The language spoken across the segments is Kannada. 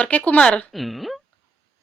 ಕೊರ್ಕೆ ಕುಮಾರ್.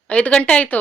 ಐದು ಗಂಟೆ ಆಯ್ತು.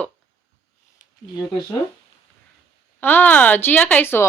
ಹಾ ಆ ಜಿಯಾ ಕಾಯಿಸು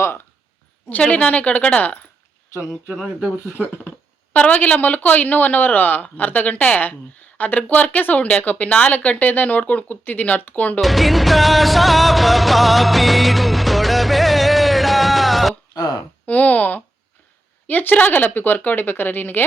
ಚಳಿ ನಾನೇ ಗಡಗಡ. ಪರವಾಗಿಲ್ಲ ಮಲ್ಕೋ ಇನ್ನೂ ಒನ್ ಅವರ್ ಅರ್ಧ ಗಂಟೆ. ಅದ್ರ ಗೊರ್ಕೆ ಸೌಂಡ್ ಯಾಕಪ್ಪಿ? ನಾಲ್ಕು ಗಂಟೆಯಿಂದ ನೋಡ್ಕೊಂಡು ಕೂತಿದ್ದೀನಿ ಅರ್ತ್ಕೊಂಡು ಹ್ಞೂ ಎಚ್ಚರಾಗಲ್ಲಪ್ಪಿ ಗೊರ್ಕೆ ಹೊಡಿಬೇಕಾರೆ ನಿನಗೆ?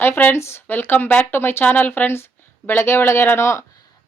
Hi friends welcome back to my channel friends ಬೆಳಗ್ಗೆ ಒಳಗೆ ನಾನು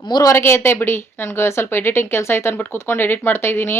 ಮೂರುವರೆಗೆ ಇದ್ದೆ ಬಿಡಿ. ನನಗೆ ಸ್ವಲ್ಪ ಎಡಿಟಿಂಗ್ ಕೆಲಸ ಐತೆ ಅಂದ್ಬಿಟ್ಟು ಕೂತ್ಕೊಂಡು ಎಡಿಟ್ ಮಾಡ್ತಾ ಇದ್ದೀನಿ.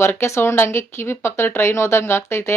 ಗೊರಕೆ ಸೌಂಡ್ ಹಂಗೆ ಕಿವಿ ಪಕ್ಕದಲ್ಲಿ ಟ್ರೈನ್ ಹೋದಂಗೆ ಆಗ್ತೈತೆ.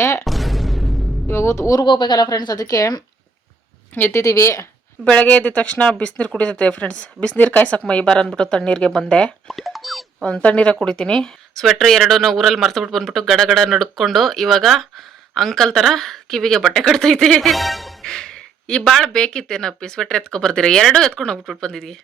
ಇವಾಗ ಊರಿಗೆ ಹೋಗ್ಬೇಕಲ್ಲ ಫ್ರೆಂಡ್ಸ್ ಅದಕ್ಕೆ ಎದ್ದಿದ್ದೀವಿ. ಬೆಳಗ್ಗೆ ಎದ್ದ ತಕ್ಷಣ ಬಿಸಿನೀರು ಕುಡಿತೈತೆ ಫ್ರೆಂಡ್ಸ್ ಬಿಸಿನೀರು ಕಾಯ್ಸಕ್ಕೆ ಮೈ ಬಾರ ಅಂದ್ಬಿಟ್ಟು ತಣ್ಣೀರಿಗೆ ಬಂದೆ. ಒಂದು ತಣ್ಣೀರಾಗ ಕುಡಿತೀನಿ. ಸ್ವೆಟ್ರ್ ಎರಡೂ ಊರಲ್ಲಿ ಮರ್ತುಬಿಟ್ಟು ಬಂದ್ಬಿಟ್ಟು ಗಡ ಗಡ ನಡ್ಕೊಂಡು ಇವಾಗ ಅಂಕಲ್ ಥರ ಕಿವಿಗೆ ಬಟ್ಟೆ ಕಟ್ತೈತೆ. ಈ ಭಾಳ ಬೇಕಿತ್ತೇನಪ್ಪಿ ಸ್ವೆಟ್ರ್ ಎತ್ಕೊ ಬರ್ದಿರ ಎರಡೂ ಎತ್ಕೊಂಡು ಹೋಗ್ಬಿಟ್ಬಿಟ್ಟು ಬಂದಿದ್ವಿ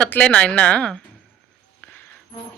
ಕತ್ಲೇನಾ ಇನ್ನ?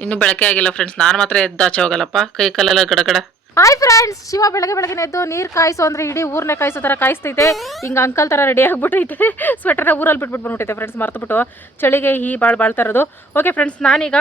ಇನ್ನೂ ಬೆಳಕೆ ಆಗಿಲ್ಲ ಫ್ರೆಂಡ್ಸ್ ನಾನು ಮಾತ್ರ ಎದ್ದಾಚೆ ಹೋಗಲ್ಲಪ್ಪ. ಕೈ ಕಾಲೆಲ್ಲ ಗಡಗಡ ಹಾಯ್ ಫ್ರೆಂಡ್ಸ್ ಶಿವ ಬೆಳಗ್ಗೆ ಬೆಳಗ್ಗೆ ಎದ್ದು ನೀರು ಕಾಯಿಸು ಅಂದ್ರೆ ಇಡೀ ಊರನ್ನೇ ಕಾಯಿಸೋ ಥರ ಕಾಯಿಸ್ತೈತೆ ಹಿಂಗೆ ಅಂಕಲ್ ಥರ ರೆಡಿ ಆಗ್ಬಿಟ್ಟೈತೆ. ಸ್ವೆಟರ್ನ ಊರಲ್ಲಿ ಬಿಟ್ಬಿಟ್ಟು ಬಂದ್ಬಿಟ್ಟೈತೆ ಫ್ರೆಂಡ್ಸ್ ಮರ್ತುಬಿಟ್ಟು. ಚಳಿಗೆ ಈ ಭಾಳ ಬಾಳ್ತಾ ಇರೋದು. ಓಕೆ ಫ್ರೆಂಡ್ಸ್ ನಾನೀಗ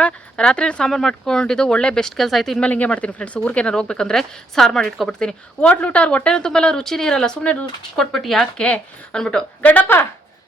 ರಾತ್ರಿ ಸಾಂಬಾರು ಮಾಡ್ಕೊಂಡಿದ್ದು ಒಳ್ಳೆ ಬೆಸ್ಟ್ ಕೆಲಸ ಆಯಿತು. ಇನ್ಮೇಲೆ ಹಿಂಗೆ ಮಾಡ್ತೀನಿ ಫ್ರೆಂಡ್ಸ್ ಊರಿಗೆ ನಾನು ಹೋಗ್ಬೇಕಂದ್ರೆ ಸಾರು ಮಾಡಿ ಇಟ್ಕೊಬಿಡ್ತೀನಿ. ಓಟ್ಲೂಟ ಹೊಟ್ಟೆನೂ ತುಂಬಲ್ಲ ರುಚಿನೇ ಇರಲ್ಲ ಸುಮ್ಮನೆ ರುಚಿ ಕೊಟ್ಬಿಟ್ಟು ಯಾಕೆ? ಅಂದ್ಬಿಟ್ಟು, ಗಡ್ಡಪ್ಪ,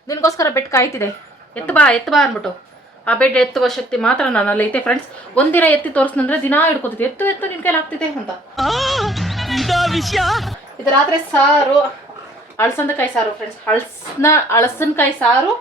ನಿನಗೋಸ್ಕರ ಬೆಟ್ಟು ಕಾಯ್ತಿದೆ. ಎತ್ತು ಬಾ ಎತ್ತು ಬಾ ಅಂದ್ಬಿಟ್ಟು. ಆ ಬೆಡ್ ಎತ್ತುವ ಶಕ್ತಿ ಮಾತ್ರ ನನ್ನಲ್ಲಿ ಐತೆ ಫ್ರೆಂಡ್ಸ್ ಒಂದಿನ ಎತ್ತಿ ತೋರಿಸ್ನಂದ್ರೆ ದಿನ ಹಿಡ್ಕೊತಿದ್ದೆ. ಎತ್ತು ಎತ್ತು ನಿನ್ ಕೈಲಿ ಆಗ್ತಿದೆ ಅಂತ. ಇದ ವಿಷಯ? ರಾತ್ರಿ ಸಾರು ಅಳಸಂದಕಾಯಿ ಸಾರು ಫ್ರೆಂಡ್ಸ್ ಹಳಸ್ನ ಅಳಸನಕಾಯಿ ಸಾರು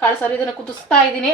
ಕಾಳು ಸಾರು ಇದನ್ನು ಕುದಿಸ್ತಾ ಇದ್ದೀನಿ.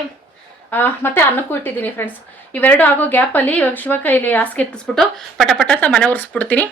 ಆ, ಮತ್ತೆ ಅನ್ನಕ್ಕೂ ಇಟ್ಟಿದ್ದೀನಿ ಫ್ರೆಂಡ್ಸ್ ಇವೆರಡು ಆಗೋ ಗ್ಯಾಪಲ್ಲಿ ಇವಾಗ ಶಿವಕೈಲಿ ಹಾಸಿಗೆ ಎತ್ತಿಸ್ಬಿಟ್ಟು ಪಟ ಪಟ ಅಂತ ಮನೆ ಒರೆಸ್ಬಿಡ್ತೀನಿ.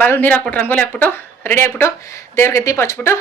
ಬಾಗಿಲು ನೀರು ಹಾಕ್ಬಿಟ್ಟು ರಂಗೋಲಿ ಹಾಕ್ಬಿಟ್ಟು ರೆಡಿ ಆಗ್ಬಿಟ್ಟು ದೇವ್ರಿಗೆ ದೀಪ ಹಚ್ಬಿಟ್ಟು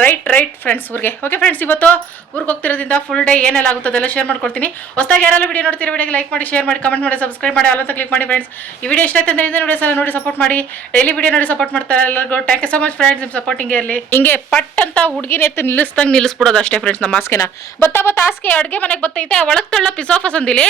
ರೈಟ್ ರೈಟ್ ಫ್ರೆಂಡ್ಸ್ ಊರಿಗೆ. ಓಕೆ ಫ್ರೆಂಡ್ಸ್ ಇವತ್ತು ಊರಿಗೆ ಹೋಗ್ತಿರೋದ್ರಿಂದ ಫುಲ್ ಡೇ ಏನೆಲ್ಲ ಆಗುತ್ತೆ ಅದೆಲ್ಲ ಶೇರ್ ಮಾಡ್ಕೊಡ್ತೀನಿ. ಹೊಸದಾಗಿ ಯಾರೆಲ್ಲ ವಿಡಿಯೋ ನೋಡ್ತೀರಿ ವೀಡಿಯೋಗೆ ಲೈಕ್ ಮಾಡಿ ಶೇರ್ ಮಾಡಿ ಕಮೆಂಟ್ ಮಾಡಿ ಸಬ್ಸ್ಕ್ರೈಬ್ ಮಾಡಿ ಅಲ್ಲ ಕ್ಲಿಕ್ ಮಾಡಿ ಫ್ರೆಂಡ್ಸ್ ಈ ವಿಡಿಯೋ ಇಷ್ಟ ಆಯ್ತು ಅಂದ್ರೆ ವಿಡಿಯೋಸ್ ಎಲ್ಲ ನೋಡಿ ಸಪೋರ್ಟ್ ಮಾಡಿ. ಡೈಲಿ ವಿಡಿಯೋ ನೋಡಿ ಸಪೋರ್ಟ್ ಮಾಡ್ತಾರೆ ಎಲ್ಲರಿಗೂ. Thank you so much friends ನಿಮ್ಮ ಸಪೋರ್ಟಿಂಗ್ ಹಿಂಗೆ ಇರಲಿ. ಹಿಂಗೆ ಪಟ್ ಅಂತ ಹುಡುಗಿನ ಎತ್ತು ನಿಲ್ಲಿಸ್ದಂಗೆ ನಿಲ್ಲಿಸ್ಬಿಡೋದು ಅಷ್ಟೇ ಫ್ರೆಂಡ್ಸ್ ನಮ್ಮ ಮಾಸ್ಕೆನ. ಬತ್ತಾ ಬತ್ತ ಹಾಸಿಗೆ ಅಡುಗೆ ಮನೆಗೆ ಬತ್ತೈತೆ ಒಳಗೆ ತಳ್ಳ ಪಿಸಾಫಸ್ ಅಂದಿಲಿ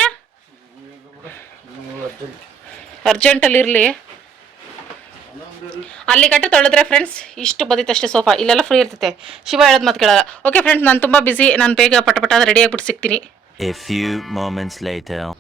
ಅರ್ಜೆಂಟಲ್ಲಿ ಇರಲಿ. ಅಲ್ಲಿ ಗಟ್ಟ ತೊಳೆದ್ರೆ ಫ್ರೆಂಡ್ಸ್ ಇಷ್ಟು ಬದಿತ್ತಷ್ಟೇ ಸೋಫಾ ಇಲ್ಲೆಲ್ಲ ಫ್ರೀ ಇರ್ತೈತೆ. ಶಿವ ಹೇಳೋದು ಮತ್ತೆ ಕೇಳಲ್ಲ. ಓಕೆ ಫ್ರೆಂಡ್ಸ್ ನಾನು ತುಂಬ ಬಿಸಿ ನಾನು ಬೇಗ ಪಟ ಪಟ ರೆಡಿ ಆಗ್ಬಿಟ್ಟು ಸಿಗ್ತೀನಿ.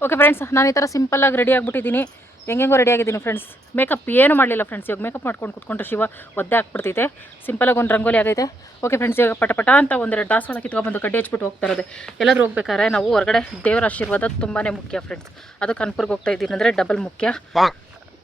ಓಕೆ ಫ್ರೆಂಡ್ಸ್ ನಾನು ಈ ಥರ ಸಿಂಪಲ್ಲಾಗಿ ರೆಡಿ ಆಗಿಬಿಟ್ಟಿದ್ದೀನಿ. ಹೆಂಗೆಂಗೋ ರೆಡಿ ಆಗಿದ್ದೀನಿ ಫ್ರೆಂಡ್ಸ್ ಮೇಕಪ್ ಏನು ಮಾಡಲಿಲ್ಲ ಫ್ರೆಂಡ್ಸ್ ಇವಾಗ ಮೇಕಪ್ ಮಾಡ್ಕೊಂಡು ಕುತ್ಕೊಂಡ್ರೆ ಶಿವ ಒದ್ದೆ ಹಾಕ್ಬಿಡ್ತೈತೆ ಸಿಂಪಲಾಗಿ ಒಂದು ರಂಗೋಲಿ ಆಗೈತೆ. ಓಕೆ ಫ್ರೆಂಡ್ಸ್ ಇವಾಗ ಪಟ ಪಟ ಅಂತ ಒಂದೆರಡು ದಾಸವಾಳ ಬಂದು ಕಡ್ಡಿ ಹಚ್ಬಿಟ್ಟು ಹೋಗ್ತಾ ಇರೋದು. ಎಲ್ಲಾದರೂ ಹೋಗ್ಬೇಕಾದ್ರೆ ನಾವು ಹೊರಗಡೆ ದೇವರ ಆಶೀರ್ವಾದ ತುಂಬಾ ಮುಖ್ಯ ಫ್ರೆಂಡ್ಸ್ ಅದು ಕನ್ಪುರ್ಗೆ ಹೋಗ್ತಾ ಇದ್ದೀನಿ ಅಂದರೆ ಡಬಲ್ ಮುಖ್ಯ.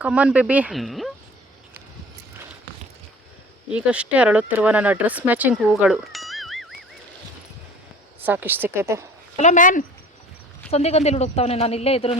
ಕಮನ್ ಬೇಬಿ ಈಗಷ್ಟೇ ಅರಳುತ್ತಿರುವ ನನ್ನ ಡ್ರೆಸ್ ಮ್ಯಾಚಿಂಗ್ ಹೂಗಳು. ಸಾಕಿಷ್ಟು ಸಿಕ್ಕೈತೆ. ಹಲೋ ಮ್ಯಾನ್ ಸಂಧಿಗೊಂದಿಲ್ ಹುಡುಕ್ತಾವನೆ ನಾನು, ಇಲ್ಲೇ ಇದ್ರು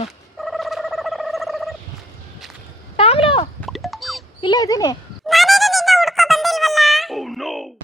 ಇಲ್ಲೇ ಇದ್ದೀನಿ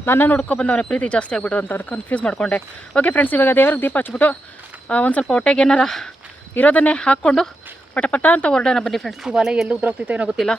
ನನ್ನ ಹುಡ್ಕೊ ಬಂದವನೇ, ಪ್ರೀತಿ ಜಾಸ್ತಿ ಆಗ್ಬಿಟ್ಟು ಅಂತ ಕನ್ಫ್ಯೂಸ್ ಮಾಡಿಕೊಂಡೆ. ಓಕೆ ಫ್ರೆಂಡ್ಸ್ ಇವಾಗ ದೇವ್ರಿಗೆ ದೀಪ ಹಚ್ಬಿಟ್ಟು ಒಂದು ಸ್ವಲ್ಪ ಹೊಟ್ಟೆಗೆ ಏನಾರ ಇರೋದನ್ನೇ ಹಾಕ್ಕೊಂಡು ಪಟ ಪಟ ಅಂತ ಹೊರಡೋಣ ಬನ್ನಿ ಫ್ರೆಂಡ್ಸ್ ಈ ಎಲ್ಲಿ ಉದ್ರೋಗ್ತೈತೆ ಏನೋ ಗೊತ್ತಿಲ್ಲ.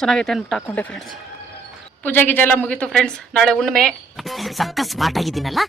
ಚೆನ್ನಾಗೈತೆ ಅಂದ್ಬಿಟ್ಟು ಹಾಕ್ಕೊಂಡೆ ಫ್ರೆಂಡ್ಸ್ ಪೂಜೆ ಗೀಜೆ ಎಲ್ಲ ಮುಗೀತು ಫ್ರೆಂಡ್ಸ್ ನಾಳೆ ಹುಣ್ಣಿಮೆ. ಸಕ್ಕ ಸ್ಮಾರ್ಟ್ ಆಗಿದ್ದೀನಲ್ಲ?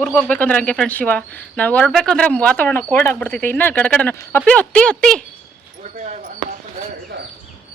ಊರಿಗೆ ಹೋಗ್ಬೇಕಂದ್ರೆ ಹಂಗೆ ಫ್ರೆಂಡ್ಸ್ ಶಿವ. ನಾವು ಹೊರಡ್ಬೇಕಂದ್ರೆ ವಾತಾವರಣ ಕೋಲ್ಡ್ ಆಗ್ಬಿಡ್ತೈತೆ. ಇನ್ನು ಗಡಗಡನ ಅಪ್ಪಿ ಅತ್ತಿ ಅತ್ತಿ.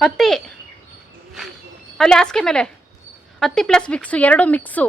ಅತ್ತಿ. ಅಲ್ಲಿ ಹಾಸಿಗೆ ಮೇಲೆ. ಅತ್ತಿ ಪ್ಲಸ್ ಮಿಕ್ಸು ಎರಡು ಮಿಕ್ಸು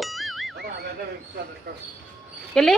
ಎಲ್ಲಿ?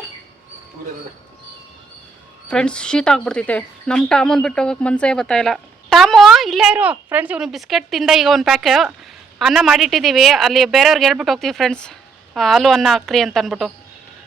ಫ್ರೆಂಡ್ಸ್ ಶೀತ ಆಗ್ಬಿಡ್ತೈತೆ. ನಮ್ಮ ಟಾಮನ್ ಬಿಟ್ಟು ಹೋಗೋಕೆ ಮನ್ಸೇ ಬರ್ತಾಯಿಲ್ಲ ಟಾಮು ಇಲ್ಲೇ ಇರು. ಫ್ರೆಂಡ್ಸ್ ಇವನು ಬಿಸ್ಕೆಟ್ ತಿಂದ ಈಗ ಒಂದು ಪ್ಯಾಕ್ ಅನ್ನ ಮಾಡಿಟ್ಟಿದ್ದೀವಿ. ಅಲ್ಲಿ ಬೇರೆಯವ್ರಿಗೆ ಹೇಳ್ಬಿಟ್ಟು ಹೋಗ್ತೀವಿ ಫ್ರೆಂಡ್ಸ್ ಆಲೂ ಅನ್ನ ಹಾಕ್ರಿ ಅಂತ ಅಂದ್ಬಿಟ್ಟು.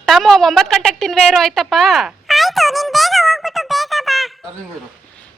ತಮ್ಮ ಒಂಬತ್ತು ಗಂಟೆಗೆ ತಿನ್ವೇ ಇರೋ ಆಯ್ತಪ್ಪ?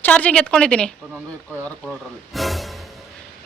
ಚಾರ್ಜಿಂಗ್ ಎತ್ಕೊಂಡಿದ್ದೀನಿ.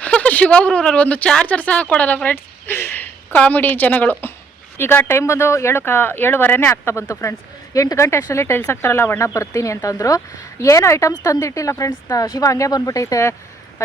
ಶಿವಬ್ರೂರಲ್ಲಿ ಒಂದು ಚಾರ್ಜರ್ ಸಹ ಕೊಡಲ್ಲ ಫ್ರೆಂಡ್ಸ್ ಕಾಮಿಡಿ ಜನಗಳು. ಈಗ ಟೈಮ್ ಬಂದು ಏಳು ಕ ಏಳುವರೆನೇ ಆಗ್ತಾ ಬಂತು ಫ್ರೆಂಡ್ಸ್ ಎಂಟು ಗಂಟೆ ಅಷ್ಟರಲ್ಲಿ ಟೈಲ್ಸ್ ಹಾಕ್ತಾರಲ್ಲ ಅಣ್ಣ ಬರ್ತೀನಿ ಅಂತಂದರು. ಏನು ಐಟಮ್ಸ್ ತಂದಿಟ್ಟಿಲ್ಲ ಫ್ರೆಂಡ್ಸ್ ಶಿವ ಹಂಗೆ ಬಂದ್ಬಿಟ್ಟೈತೆ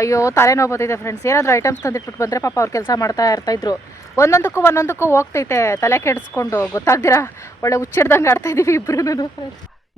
ಅಯ್ಯೋ ತಲೆನೋವು ಬರ್ತೈತೆ ಫ್ರೆಂಡ್ಸ್ ಏನಾದರೂ ಐಟಮ್ಸ್ ತಂದಿಟ್ಬಿಟ್ಟು ಬಂದರೆ ಪಾಪ ಅವ್ರು ಕೆಲಸ ಮಾಡ್ತಾ ಇರ್ತಾಯಿದ್ರು. ಒಂದೊಂದಕ್ಕೂ ಒಂದೊಂದಕ್ಕೂ ಹೋಗ್ತೈತೆ ತಲೆ ಕೆಡಿಸ್ಕೊಂಡು. ಗೊತ್ತಾಗ್ದಿರ? ಒಳ್ಳೆ ಹುಚ್ಚಿಡ್ದಂಗೆ ಆಡ್ತಾ ಇದೀವಿ ಇಬ್ರು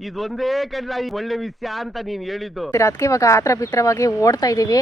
ಇದೊಂದೇ ಕಡಲ ಒಳ್ಳೆ ವಿಷಯ ಅಂತ ನೀನು ಹೇಳಿದ್ದು. ಅದಕ್ಕೆ ಇವಾಗ ಆತ್ರ ಬಿತ್ರವಾಗಿ ಓಡ್ತಾ ಇದ್ದೀವಿ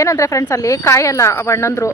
ಏನಂದರೆ ಫ್ರೆಂಡ್ಸ್ ಅಲ್ಲಿ ಕಾಯಲ್ಲ ಅಣ್ಣಂದ್ರು.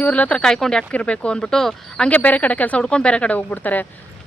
ಇವ್ರ ಹತ್ರ ಕಾಯ್ಕೊಂಡು ಯಾಕಿರಬೇಕು ಅಂದ್ಬಿಟ್ಟು ಹಂಗೆ ಬೇರೆ ಕಡೆ ಕೆಲಸ ಹುಡ್ಕೊಂಡು ಬೇರೆ ಕಡೆ ಹೋಗ್ಬಿಡ್ತಾರೆ.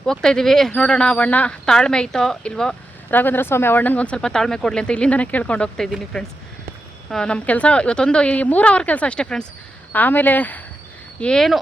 ಹೋಗ್ತಾ ಇದ್ದೀವಿ ನೋಡೋಣ ಅವಣ್ಣ ತಾಳ್ಮೆ ಐತೋ ಇಲ್ವೋ? ರಾಘವೇಂದ್ರ ಸ್ವಾಮಿ ಅವಣ್ಣಂಗೆ ಒಂದು ಸ್ವಲ್ಪ ತಾಳ್ಮೆ ಕೊಡಲಿ ಅಂತ ಇಲ್ಲಿಂದನೇ ಕೇಳ್ಕೊಂಡು ಹೋಗ್ತಾ ಇದ್ದೀನಿ ಫ್ರೆಂಡ್ಸ್ ನಮ್ಮ ಕೆಲಸ ಇವತ್ತೊಂದು ಈ ಮೂರು ಅವರ್ ಕೆಲಸ ಅಷ್ಟೇ ಫ್ರೆಂಡ್ಸ್ ಆಮೇಲೆ ಏನು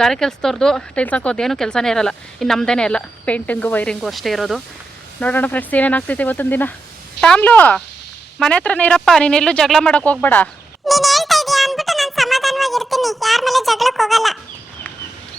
ಗಾರೆ ಕೆಲಸದವ್ರದ್ದು ಟೈಲ್ಸ್ ಹಾಕೋದು ಏನು ಕೆಲಸನೇ ಇರೋಲ್ಲ. ಇನ್ನು ನಮ್ಮದೇ ಎಲ್ಲ ಪೇಂಟಿಂಗು ವೈರಿಂಗು ಅಷ್ಟೇ ಇರೋದು. ನೋಡೋಣ ಫ್ರೆಂಡ್ಸ್ ಏನೇನಾಗ್ತೈತೆ ಇವತ್ತೊಂದು ದಿನ? ಟಾಮ್ಲು ಮನೆ ಹತ್ರನೇ ಇರಪ್ಪ ನೀನು ಎಲ್ಲೂ ಜಗಳ ಮಾಡೋಕೆ ಹೋಗ್ಬೇಡ.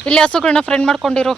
ಇಲ್ಲಿ ಹಸುಗಳನ್ನ ಫ್ರೆಂಡ್ ಮಾಡ್ಕೊಂಡಿರು.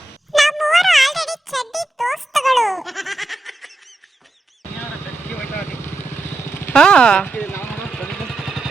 ಹಾಂ.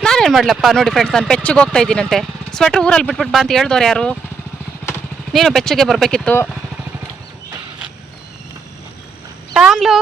ನಾನೇನು ಮಾಡ್ಲಪ್ಪ? ನೋಡಿ ಫ್ರೆಂಡ್ಸ್ ನಾನು ಬೆಚ್ಚಗೆ ಹೋಗ್ತಾ ಇದ್ದೀನಂತೆ. ಸ್ವೆಟ್ರ್ ಊರಲ್ಲಿ ಬಿಟ್ಬಿಟ್ಟು ಬಾ ಅಂತ ಹೇಳ್ದವ್ರು ಯಾರು? ನೀನು ಬೆಚ್ಚಗೆ ಬರಬೇಕಿತ್ತು. ಟಾಮ್ಲು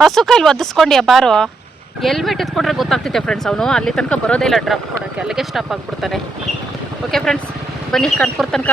ಹಸು. ಕೈಲಿ ಒದಿಸ್ಕೊಂಡ್ಯಾ ಬಾರು? ಹೆಲ್ಮೆಟ್ ಎತ್ಕೊಂಡ್ರೆ ಗೊತ್ತಾಗ್ತಿದೆ ಫ್ರೆಂಡ್ಸ್ ಅವನು. ಅಲ್ಲಿ ತನಕ ಬರೋದೇ ಇಲ್ಲ ಡ್ರಾಪ್ ಕೊಡೋಕ್ಕೆ. ಅಲ್ಲಿಗೆ ಸ್ಟಾಪ್ ಆಗಿಬಿಡ್ತಾನೆ. ಓಕೆ ಫ್ರೆಂಡ್ಸ್ ಬನ್ನಿ ಕನ್ಪುರ್ ತನಕ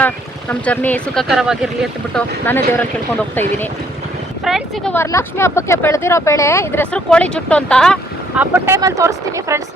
ನಮ್ಮ ಜರ್ನಿ ಸುಖಕರವಾಗಿರಲಿ ಅಂತಬಿಟ್ಟು ನಾನೇ ದೇವರಲ್ಲಿ ಕೇಳ್ಕೊಂಡು ಹೋಗ್ತಾ ಇದ್ದೀನಿ. ಫ್ರೆಂಡ್ಸ್ ಇದು ವರಲಕ್ಷ್ಮಿ ಹಬ್ಬಕ್ಕೆ ಬೆಳೆದಿರೋ ಬೆಳೆ, ಇದ್ರ ಹೆಸರು ಕೋಳಿ ಜುಟ್ಟು ಅಂತ. ಹಬ್ಬದ ಟೈಮಲ್ಲಿ ತೋರಿಸ್ತೀನಿ ಫ್ರೆಂಡ್ಸ್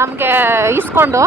ನಮಗೆ ಇಸ್ಕೊಂಡು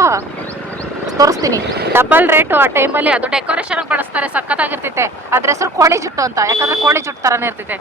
ತೋರಿಸ್ತೀನಿ. ಡಬಲ್ ರೇಟು ಆ ಟೈಮಲ್ಲಿ ಅದು ಡೆಕೋರೇಷನ್ ಬಳಸ್ತಾರೆ, ಸಖತ್ತಾಗಿರ್ತೈತೆ. ಅದ್ರ ಹೆಸರು ಕೋಳಿ ಜುಟ್ಟು ಅಂತ. ಯಾಕಂದರೆ ಕೋಳಿ ಜುಟ್ಟು ಥರನೇ ಇರ್ತೈತೆ.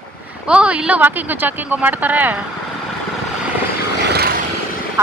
ಓ, ಇಲ್ಲೂ ವಾಕಿಂಗು ಜಾಕಿಂಗು ಮಾಡ್ತಾರೆ.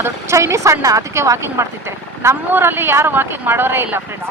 ಅದು ಚೈನೀಸ್ ಹಣ್ಣು ಅದಕ್ಕೆ ವಾಕಿಂಗ್ ಮಾಡ್ತಿದ್ದೆ. ನಮ್ಮೂರಲ್ಲಿ ಯಾರು ವಾಕಿಂಗ್ ಮಾಡೋರೇ ಇಲ್ಲ ಫ್ರೆಂಡ್ಸ್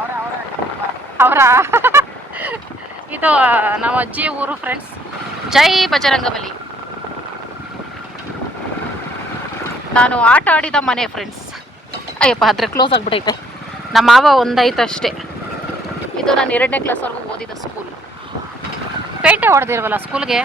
ಅವರ ಇದು ನಮ್ಮ ಅಜ್ಜಿ ಊರು ಫ್ರೆಂಡ್ಸ್ ಜೈ ಬಜರಂಗಬಲಿ. ನಾನು ಆಟ ಆಡಿದ ಮನೆ ಫ್ರೆಂಡ್ಸ್ ಅಯ್ಯಪ್ಪ ಆದರೆ ಕ್ಲೋಸ್ ಆಗಿಬಿಟ್ಟೈತೆ ನಮ್ಮ ಮಾವ ಒಂದಾಯ್ತು ಅಷ್ಟೇ. ಇದು ನಾನು ಎರಡನೇ ಕ್ಲಾಸ್ವರೆಗೂ ಓದಿದ ಸ್ಕೂಲ್ ಪೇಂಟೆ ಹೊಡೆದಿಲ್ವಲ್ಲ ಸ್ಕೂಲ್ಗೆ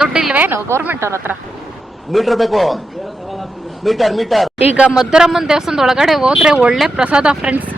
ದುಡ್ಡಿಲ್ವೇನು ಗೌರ್ಮೆಂಟ್ ಅವ್ರ ಹತ್ರ? ಮೀಟರ್ ಬೇಕು. ಮೀಟರ್ ಮೀಟರ್ ಈಗ ಮಧುರಮ್ಮನ ದೇವಸ್ಥಾನದ ಒಳಗಡೆ ಹೋದ್ರೆ ಒಳ್ಳೆ ಪ್ರಸಾದ ಫ್ರೆಂಡ್ಸ್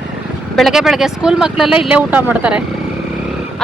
ಬೆಳಗ್ಗೆ ಬೆಳಗ್ಗೆ ಸ್ಕೂಲ್ ಮಕ್ಕಳೆಲ್ಲ ಇಲ್ಲೇ ಊಟ ಮಾಡ್ತಾರೆ.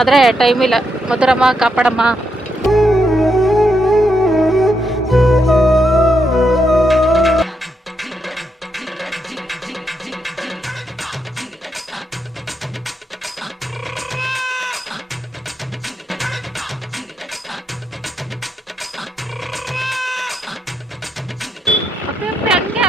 ಆದರೆ ಟೈಮ್ ಇಲ್ಲ. ಮಧುರಮ್ಮ ಕಾಪಾಡಮ್ಮ.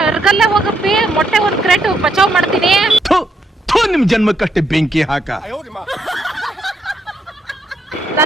ಅರ್ಗಲ್ಲೇ ಹೋಗಪ್ಪಿ. ಮೊಟ್ಟೆ ಒಂದು ಕ್ರೇಟ್ ಪಚಾವ್ ಮಾಡ್ತೀನಿ. ನಿಮ್ ಜನ್ಮಕ್ಕಷ್ಟೇ ಬೆಂಕಿ ಹಾಕ.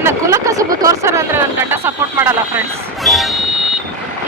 ನನ್ನ ಕುಲಕಸುಬು ಅಂದ್ರೆ ನನ್ನ ಗಂಡ ಸಪೋರ್ಟ್ ಮಾಡಲ್ಲ ಫ್ರೆಂಡ್ಸ್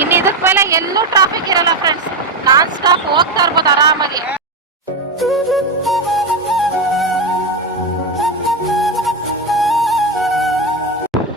ಇನ್ನು ಇದಕ್ಕೆ ಮೇಲೆ ಎಲ್ಲೂ ಟ್ರಾಫಿಕ್ ಇರಲ್ಲ ಫ್ರೆಂಡ್ಸ್ ನಾನ್ ಸ್ಟಾಪ್ ಹೋಗ್ತಾ ಇರ್ಬೋದು ಆರಾಮಾಗಿ.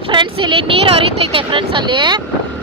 ಫ್ರೆಂಡ್ಸ್ ಇಲ್ಲಿ ನೀರು ಹರಿತೈತೆ ಫ್ರೆಂಡ್ಸ್ ಅಲ್ಲಿ.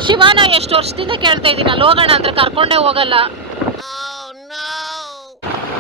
ಶಿವಾನ ಎಷ್ಟು ವರ್ಷದಿಂದ ಕೇಳ್ತಾ ಇದ್ದೀನಿ ಅಲ್ಲಿ ಹೋಗೋಣ ಅಂದ್ರೆ ಕರ್ಕೊಂಡೇ ಹೋಗಲ್ಲ.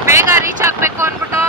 ಬೇಗ ರೀಚ್ ಆಗ್ಬೇಕು ಅಂದ್ಬಿಟ್ಟು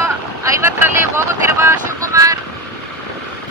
ಐವತ್ತರಲ್ಲಿ ಹೋಗುತ್ತಿರುವ ಶಿವಕುಮಾರ್.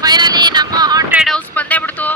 ಫೈನಲಿ ನಮ್ಮ ಹಾಂಟೆಡ್ ಹೌಸ್ ಬಂದೇ ಬಿಡ್ತು.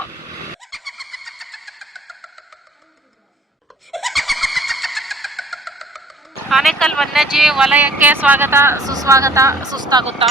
ಆನೇಕಲ್ ವನ್ಯಜೀವಿ ವಲಯಕ್ಕೆ ಸ್ವಾಗತ, ಸುಸ್ವಾಗತ, ಸುಸ್ತಾಗುತ್ತಾ.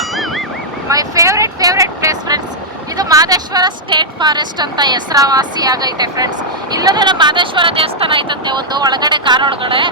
My favourite favourite place friends ಇದು ಮಾದೇಶ್ವರ ಸ್ಟೇಟ್ ಫಾರೆಸ್ಟ್ ಅಂತ ಹೆಸರಾವಾಸಿ ಆಗೈತೆ ಫ್ರೆಂಡ್ಸ್ ಇಲ್ಲದ್ರೆ ಮಾದೇಶ್ವರ ದೇವಸ್ಥಾನ ಐತಂತೆ, ಒಂದು ಒಳಗಡೆ, ಕಾರೊಳಗಡೆ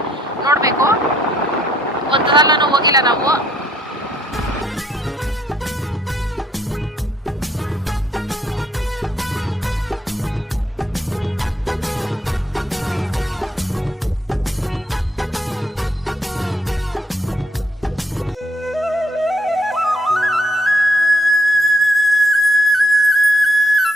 ನೋಡಬೇಕು. ಒಂದು ಸಲನೂ ಹೋಗಿಲ್ಲ ನಾವು.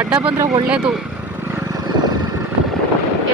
ಅಡ್ಡ ಬಂದ್ರೆ ಒಳ್ಳೇದು.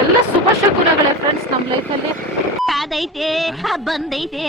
ಎಲ್ಲ ಶುಭ ಶಕುನಗಳೇ ಫ್ರೆಂಡ್ಸ್ ನಮ್ಮ ಲೈಫಲ್ಲಿ ಅದೈತೆ ಬಂದೈತೆ.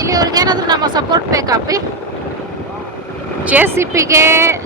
ಇಲ್ಲಿವ್ರಿಗೆ ಏನಾದರೂ ನಮ್ಮ ಸಪೋರ್ಟ್ ಬೇಕಾಪಿ ಜೆ ಸಿ ಪಿಗೆ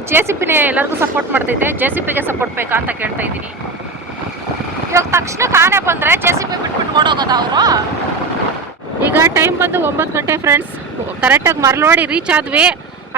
ಜೆ ಸಿ ಪಿನೇ ಎಲ್ಲರಿಗೂ ಸಪೋರ್ಟ್ ಮಾಡ್ತೈತೆ. ಜೆ ಸಿ ಪಿಗೆ ಸಪೋರ್ಟ್ ಬೇಕಾ ಅಂತ ಕೇಳ್ತಾ ಇದ್ದೀನಿ. ಇವಾಗ ತಕ್ಷಣ ಕಾಣೆ ಬಂದರೆ ಜೆ ಸಿ ಪಿ ಬಿಟ್ಬಿಟ್ಟು ಓಡೋಗೋದು ಅವರು? ಈಗ ಟೈಮ್ ಬಂದು ಒಂಬತ್ತು ಗಂಟೆ ಫ್ರೆಂಡ್ಸ್ ಕರೆಕ್ಟಾಗಿ ಮರಳೋಡಿ ರೀಚ್ ಆದ್ವಿ.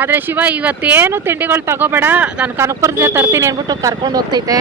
ಆದರೆ ಶಿವ, ಇವತ್ತೇನು ತಿಂಡಿಗಳು ತಗೋಬೇಡ. ನಾನು ಕನಕಪುರದಿಂದ ತರ್ತೀನಿ ಅಂದ್ಬಿಟ್ಟು ಕರ್ಕೊಂಡು ಹೋಗ್ತೈತೆ.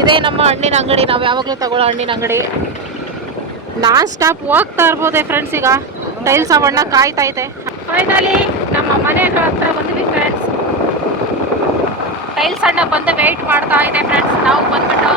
ಇದೇ ನಮ್ಮ ಹಣ್ಣಿನ ಅಂಗಡಿ. ನಾವು ಯಾವಾಗಲೂ ತಗೊಳ್ಳೋ ಹಣ್ಣಿನ ಅಂಗಡಿ. ನಾನ್ ಸ್ಟಾಪ್ ಹೋಗ್ತಾ ಇರ್ಬೋದೆ ಫ್ರೆಂಡ್ಸ್ ಈಗ. ಟೈಲ್ಸ್ ಅವಣ್ಣ ಕಾಯ್ತಾ ಇದೆ. ಫೈನಲಿ ನಮ್ಮ ಮನೆ ಹತ್ರ ಬಂದ್ವಿ ಫ್ರೆಂಡ್ಸ್ ಟೈಲ್ಸ್ ಅಣ್ಣ ಬಂದು ವೆಯ್ಟ್ ಮಾಡ್ತಾ ಇದೆ ಫ್ರೆಂಡ್ಸ್ ನಾವು ಬಂದ್ಬಿಟ್ಟು.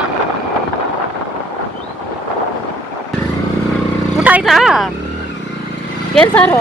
ಊಟ ಆಯ್ತಾ? ಏನು ಸಾರು?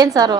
ಏನ್ ಸಾರು?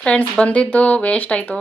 ಫ್ರೆಂಡ್ಸ್ ಬಂದಿದ್ದು ವೇಸ್ಟ್ ಆಯಿತು.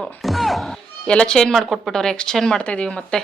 ಎಲ್ಲ ಚೇಂಜ್ ಮಾಡಿಕೊಟ್ಬಿಟ್ಟವ್ರೆ ಎಕ್ಸ್ಚೇಂಜ್ ಮಾಡ್ತಾಯಿದ್ದೀವಿ ಮತ್ತೆ.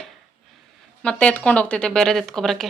ಮತ್ತೆ ಎತ್ಕೊಂಡು ಹೋಗ್ತೈತೆ ಬೇರೆದು ಎತ್ಕೊಬರೋಕ್ಕೆ.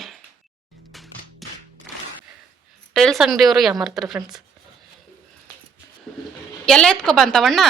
ಟೈಲ್ಸ್ ಅಂಗಡಿಯವರು ಯಾಮರ್ತಾರೆ ಫ್ರೆಂಡ್ಸ್ ಎಲ್ಲ ಎತ್ಕೊಬಂತವಣ್ಣ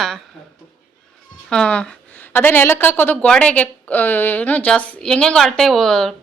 ಹಾಂ. ಅದೇ ನೆಲಕ್ಕೆ ಹಾಕೋದು ಗೋಡೆಗೆ ಏನು ಜಾಸ್ತಿ ಹೆಂಗೆಂಗೋ ಅಳತೆ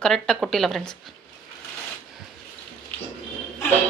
ಕರೆಕ್ಟಾಗಿ ಕೊಟ್ಟಿಲ್ಲ ಫ್ರೆಂಡ್ಸ್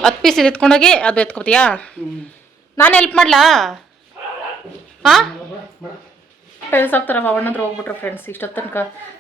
ಹತ್ತು ಪೀಸ್ ಇದು ಎತ್ಕೊಂಡೋಗಿ ಅದು ಎತ್ಕೋತೀಯಾ ನಾನು ಹೆಲ್ಪ್ ಮಾಡ್ಲಾ? ಹಾಂ? ಫ್ರೆಂಡ್ಸ್ ಆಗ್ತಾರ ಅವಣ್ಣಂದ್ರೆ ಹೋಗ್ಬಿಟ್ರು ಫ್ರೆಂಡ್ಸ್ ಇಷ್ಟೊತ್ತು ತನಕ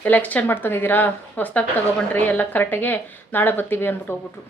ಎಲ್ಲ ಎಕ್ಸ್ಚೇಂಜ್ ಮಾಡ್ತಂದಿದ್ದೀರಾ? ಹೊಸ್ದಾಗಿ ತಗೊಬಂಡ್ರಿ ಎಲ್ಲ ಕರೆಕ್ಟಾಗಿ ನಾಳೆ ಬರ್ತೀವಿ ಅಂದ್ಬಿಟ್ಟು ಹೋಗ್ಬಿಟ್ರು.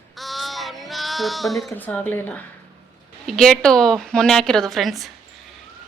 ಇವತ್ತು ಬಂದಿದ್ದು ಕೆಲಸ ಆಗಲಿಲ್ಲ ಈ ಗೇಟು ಮೊನ್ನೆ ಹಾಕಿರೋದು ಫ್ರೆಂಡ್ಸ್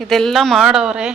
ಇದೆಲ್ಲ ಮಾಡವ್ರೆ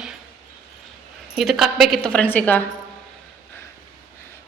ಇದಕ್ಕೆ ಹಾಕ್ಬೇಕಿತ್ತು ಫ್ರೆಂಡ್ಸ್ ಈಗ.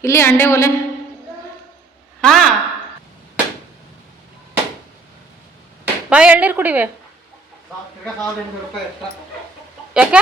ಇಲ್ಲಿ ಅಂಡೆ ಒಲೆ. ಹಾಂ. ಬಾ ಎಳ್ನೀರು ಕುಡಿವೆ. ಯಾಕೆ?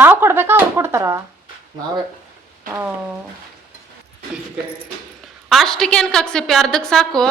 ನಾವು ಕೊಡ್ಬೇಕಾ ಅವ್ರು ಕೊಡ್ತಾರ? ನಾವೇ. ಅಷ್ಟಕ್ಕೆ ಏನ್ ಹಾಕ್ಸಿಪ್ಪಿ ಅರ್ಧಕ್ಕೆ ಸಾಕು?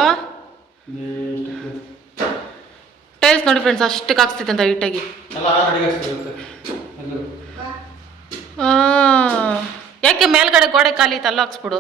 ಟೈಲ್ಸ್ ನೋಡಿ ಫ್ರೆಂಡ್ಸ್ ಅಷ್ಟಕ್ಕೆ ಕಾಕ್ಸ್ತಿತ್ತು ಅಂತ ಆ, ಯಾಕೆ ಮೇಲ್ಗಡೆ ಗೋಡೆ ಖಾಲಿ ಐತೆ ಅಲ್ಲೂ ಹಾಕ್ಸ್ಬಿಡು.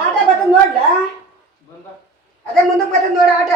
ಆಟ ಬರ್ತದ ನೋಡ್ಲ? ಅದೇ ಮುಂದಕ್ಕೆ ಬರ್ತದ ನೋಡ ಆಟ.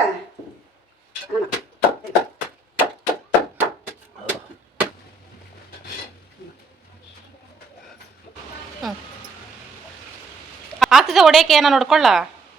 ಆಗ್ತಿದೆ ಒಡೆಯಕ್ಕೆ ಏನೋ ನೋಡ್ಕೊಳ್ಳ?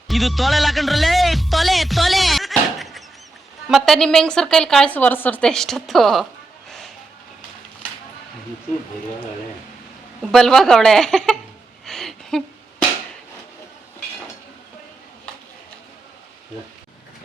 ಇದು ತೊಲೆ ಹಾಕೊಂಡ್ರಲ್ಲೇ ತೊಲೆ ತೊಲೆ. ಮತ್ತೆ ನಿಮ್ಮ ಹೆಂಗಸ್ರ ಕೈಲಿ ಕಾಯಿಸಿ ಒರೆಸಿರ್ತೆ ಎಷ್ಟೊತ್ತು ಬಲ್ವಾಗ ಅವಳೆ.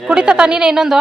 ಕುಡಿತ ನೀನೇ ಇನ್ನೊಂದು?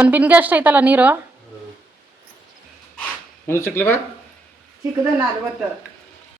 ಒಂದು ಬಿನ್ಗೆ ಅಷ್ಟು ಐತಲ್ಲ ನೀರು?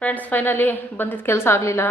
ಫ್ರೆಂಡ್ಸ್ ಫೈನಲಿ ಬಂದಿದ್ದ ಕೆಲಸ ಆಗಲಿಲ್ಲ.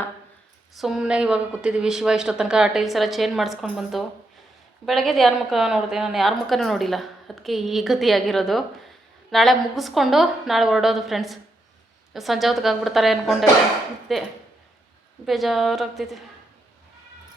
ಸುಮ್ಮನೆ ಇವಾಗ ಕೂತಿದ್ದೀವಿ ಶಿವ ಇಷ್ಟೊತ್ತನಕ ತನಕ ಟೈಲ್ಸ್ ಎಲ್ಲ ಚೇಂಜ್ ಮಾಡಿಸ್ಕೊಂಡು ಬಂತು. ಬೆಳಗ್ಗೆದು ಯಾರ ಮುಖ ನೋಡಿದೆ ನಾನು ಯಾರ ಮುಖನೂ ನೋಡಿಲ್ಲ. ಅದಕ್ಕೆ ಈ ಗತಿ ಆಗಿರೋದು ನಾಳೆ ಮುಗಿಸ್ಕೊಂಡು ನಾಳೆ ಹೊರಡೋದು ಫ್ರೆಂಡ್ಸ್ ಸಂಜೆ ಹೊತ್ತಿಗೆ ಆಗ್ಬಿಡ್ತಾರೆ ಅಂದ್ಕೊಂಡೆ ಮತ್ತೆ ಬೇಜಾರಾಗ್ತೈತಿ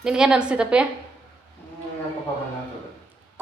ನಿನಗೇನು ಅನಿಸ್ತಿದ್ದಪ್ಪ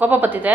ಕೋಪ ಬತ್ತಿದೆ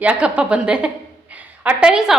ಯಾಕಪ್ಪ ಬಂದೆ? ಆ ಟೈಲ್ಸ್ ಆ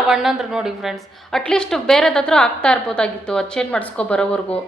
ನೋಡಿ ಫ್ರೆಂಡ್ಸ್ ಅಟ್ಲೀಸ್ಟ್ ಬೇರೆದಾದ್ರೂ ಆಗ್ತಾ ಇರ್ಬೋದಾಗಿತ್ತು. ಅದು ಚೇಂಜ್ ಮಾಡಿಸ್ಕೊ ಬರೋವರೆಗೂ.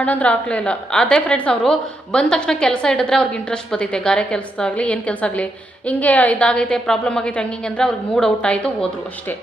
ಅಣ್ಣಂದ್ರೆ ಆಗ್ಲೇ ಇಲ್ಲ. ಅದೇ ಫ್ರೆಂಡ್ಸ್ ಅವರು ಬಂದ ತಕ್ಷಣ ಕೆಲಸ ಹಿಡಿದ್ರೆ ಅವ್ರಿಗೆ ಇಂಟ್ರೆಸ್ಟ್ ಬರ್ತೈತೆ. ಗಾರೆ ಕೆಲಸ ಆಗಲಿ ಏನು ಕೆಲಸ ಆಗಲಿ. ಹಿಂಗೆ ಇದಾಗೈತೆ ಪ್ರಾಬ್ಲಮ್ ಆಗೈತೆ ಹಂಗೆ ಹಿಂಗೆ ಅಂದರೆ ಅವ್ರಿಗೆ ಮೂಡ್ ಔಟ್ ಆಯಿತು ಹೋದ್ರು ಅಷ್ಟೇ.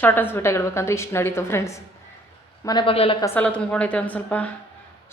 ಶಾರ್ಟ್ ಸ್ವೀಟಾಗಿ ಹೇಳ್ಬೇಕಂದ್ರೆ ಇಷ್ಟು ನಡೀತು ಫ್ರೆಂಡ್ಸ್ ಮನೆ ಬಗ್ಲೆಲ್ಲ ಕಸ ಎಲ್ಲ ತುಂಬ್ಕೊಂಡೈತೆ ಒಂದು ಸ್ವಲ್ಪ.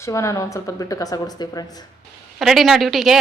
ಶಿವ ನಾನು ಒಂದು ಸ್ವಲ್ಪ ಬಿಟ್ಟು ಕಸ ಗುಡಿಸ್ತೀವಿ ಫ್ರೆಂಡ್ಸ್ ರೆಡಿನಾ ಡ್ಯೂಟಿಗೆ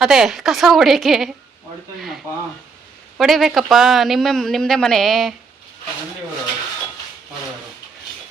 ಅದೇ ಕಸ ಹೊಡಿಯೋಕ್ಕೆ. ಹೊಡಿಬೇಕಪ್ಪ ನಿಮ್ಮ ನಿಮ್ಮದೇ ಮನೆ.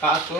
ಕಾಸು.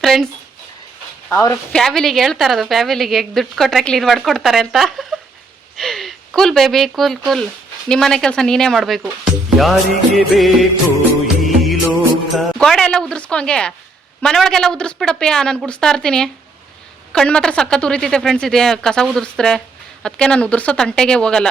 ಫ್ರೆಂಡ್ಸ್ ಅವ್ರ ಫ್ಯಾಮಿಲಿಗೆ ಹೇಳ್ತಾರದು ಫ್ಯಾಮಿಲಿಗೆ ದುಡ್ಡು ಕೊಟ್ರೆ ಕ್ಲೀನ್ ಮಾಡ್ಕೊಡ್ತಾರೆ ಅಂತ. ಕೂಲ್ ಬೇಬಿ ಕೂಲ್ ಕೂಲ್ ನಿಮ್ಮನೆ ಕೆಲಸ ನೀನೇ ಮಾಡಬೇಕು. ಯಾರಿಗೆ ಬೇಕು ಈ ಲೋಕ? ಗೋಡೆ ಎಲ್ಲ ಉದುರಿಸ್ಕೊಂಗೆ ಮನೆ ಒಳಗೆಲ್ಲ ಉದುರಿಸ್ಬಿಡಪ್ಪಯ್ಯ ನಾನು ಗುಡಿಸ್ತಾ ಇರ್ತೀನಿ. ಕಣ್ಣು ಮಾತ್ರ ಸಖತ್ ಉರಿತೈತೆ ಫ್ರೆಂಡ್ಸ್ ಇದೆ ಕಸ ಉದುರಿಸಿದ್ರೆ. ಅದಕ್ಕೆ ನಾನು ಉದುರ್ಸೋ ತಂಟೆಗೆ ಹೋಗಲ್ಲ.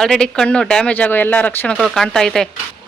ಆಲ್ರೆಡಿ ಕಣ್ಣು ಡ್ಯಾಮೇಜ್ ಆಗೋ ಎಲ್ಲ ರಕ್ಷಣೆಗಳು ಕಾಣ್ತಾ ಇದೆ.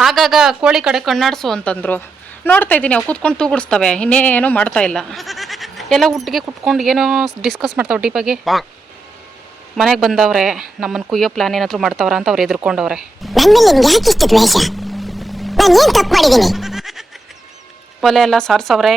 ಆಗಾಗ ಕೋಳಿ ಕಡೆ ಕಣ್ಣಾಡಿಸು ಅಂತಂದ್ರು. ನೋಡ್ತಾ ಇದ್ದೀನಿ ಅವು ಕೂತ್ಕೊಂಡು ತೂಗುಡಿಸ್ತವೆ ಇನ್ನೇನೋ ಮಾಡ್ತಾ ಇಲ್ಲ. ಎಲ್ಲ ಹುಟ್ಟಿಗೆ ಕುಟ್ಕೊಂಡು ಏನೋ ಡಿಸ್ಕಸ್ ಮಾಡ್ತಾವೆ ಡೀಪಾಗಿ ಮನೆಗೆ ಬಂದವ್ರೆ ನಮ್ಮನ್ನು ಕುಯ್ಯೋ ಪ್ಲಾನ್ ಏನಾದರೂ ಮಾಡ್ತಾವ್ರ ಅಂತ ಅವ್ರು ಎದುರ್ಕೊಂಡವ್ರೆ. ಒಲೆ ಎಲ್ಲ ಸಾರ್ಸವ್ರೆ.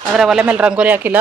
ಆದರೆ ಒಲೆ ಮೇಲೆ ರಂಗೋಲಿ ಹಾಕಿಲ್ಲ.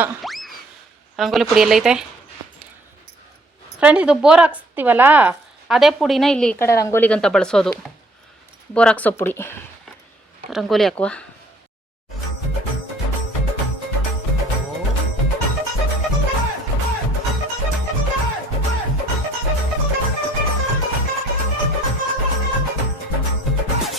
ರಂಗೋಲಿ ಪುಡಿ ಎಲ್ಲೈತೆ. ಫ್ರೆಂಡ್ಸ್ ಇದು ಬೋರ್ ಹಾಕ್ಸ್ತೀವಲ್ಲ ಅದೇ ಪುಡಿನ ಇಲ್ಲಿ ಈ ಕಡೆ ರಂಗೋಲಿಗಂತ ಬಳಸೋದು. ಬೋರ್ ಹಾಕ್ಸೋ ಪುಡಿ. ರಂಗೋಲಿ ಹಾಕುವ.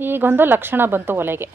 ಈಗೊಂದು ಲಕ್ಷಣ ಬಂತು ಒಲೆಗೆ.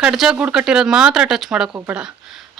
ಕಡ್ಜ ಗೂಡು ಕಟ್ಟಿರೋದು ಮಾತ್ರ ಟಚ್ ಮಾಡೋಕೆ ಹೋಗ್ಬೇಡ.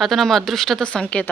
ಅದು ನಮ್ಮ ಅದೃಷ್ಟದ ಸಂಕೇತ.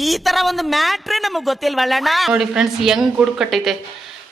ಈ ತರ ಒಂದು ಮ್ಯಾಟ್ರೇ ನಮಗ್ ಗೊತ್ತಿಲ್ವಲ್ಲಣ್ಣ ನೋಡಿ ಫ್ರೆಂಡ್ಸ್ ಹೆಂಗ್ ಗುಡ್ ಕಟ್ಟೈತೆ.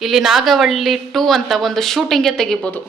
ಇಲ್ಲಿ ನಾಗವಳ್ಳಿ ಟೂ ಅಂತ ಒಂದು ಶೂಟಿಂಗೇ ತೆಗಿಬೋದು.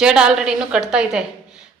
ಜೇಡ ಆಲ್ರೆಡಿ ಇನ್ನು ಕಟ್ತಾ ಇದೆ.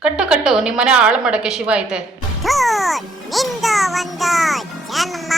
ಕಟ್ಟು ಕಟ್ಟು ನಿಮ್ಮನೆ ಹಾಳು ಮಾಡಕ್ಕೆ ಶಿವ ಐತೆ. ನಿಂದು ಒಂದು ಜನ್ಮ.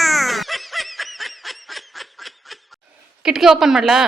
ಕಿಟಕಿ ಓಪನ್ ಮಾಡ್ಲಾ?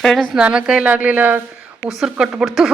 ಫ್ರೆಂಡ್ಸ್ ನನ್ನ ಕೈಲಾಗಲಿಲ್ಲ ಉಸಿರು ಕಟ್ಬಿಡ್ತು.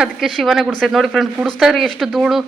ಅದಕ್ಕೆ ಶಿವನೇ ಗುಡಿಸೈತೆ. ನೋಡಿ ಫ್ರೆಂಡ್ ಕುಡಿಸ್ತಾ ಇರೋ ಎಷ್ಟು ಧೂಳು.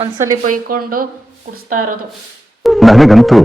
ಮನಸ್ಸಲ್ಲಿ ಬೈಕೊಂಡು ಕುಡಿಸ್ತಾ ಇರೋದು. ನನಗಂತೂ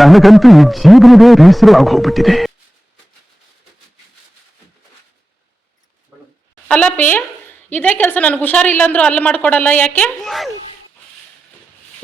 ನನಗಂತೂ ಈ ಜೀವನವೇ ಬೇಸರ ಹೋಗ್ಬಿಟ್ಟಿದೆ ಅಲ್ಲ ಪಿ ಇದೇ ಕೆಲಸ ನನಗೆ ಹುಷಾರಿಲ್ಲ ಅಂದ್ರೂ ಅಲ್ಲಿ ಮಾಡ್ಕೊಡಲ್ಲ ಯಾಕೆ?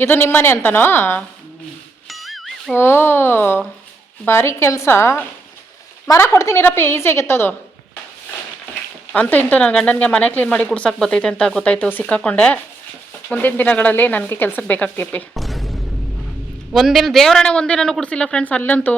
ಇದು ನಿಮ್ಮನೆ ಅಂತನೋ? ಓ ಭಾರಿ ಕೆಲಸ. ಮರ ಕೊಡ್ತೀನಿ ರಪ್ಪಿ ಈಸಿಯಾಗಿ ಎತ್ತೋದು ಅಂತೂ ಇಂತೂ ನನ್ನ ಗಂಡನಿಗೆ ಮನೆ ಕ್ಲೀನ್ ಮಾಡಿ ಗುಡ್ಸಕ್ಕೆ ಬರ್ತೈತೆ ಅಂತ ಗೊತ್ತಾಯ್ತು ಸಿಕ್ಕಾಕೊಂಡೆ. ಮುಂದಿನ ದಿನಗಳಲ್ಲಿ ನನಗೆ ಕೆಲ್ಸಕ್ಕೆ ಬೇಕಾಗ್ತೀಯಪ್ಪಿ. ಒಂದಿನ ದೇವರಣೆ ಒಂದಿನೂ ಗುಡಿಸಿಲ್ಲ ಫ್ರೆಂಡ್ಸ್ ಅಲ್ಲಂತೂ.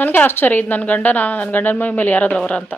ನನಗೆ ಆಶ್ಚರ್ಯ ಇದು ನನ್ನ ಗಂಡನ ನನ್ನ ಗಂಡನ ಮೈ ಮೇಲೆ ಯಾರಾದ್ರೂ ಅವರ ಅಂತ.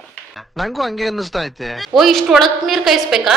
ನನಗೂ ಹಂಗೆ ಅನ್ನಿಸ್ತಾ ಐತೆ. ಓ ಇಷ್ಟು ಒಳಗೆ ನೀರು ಕಾಯಿಸ್ಬೇಕಾ?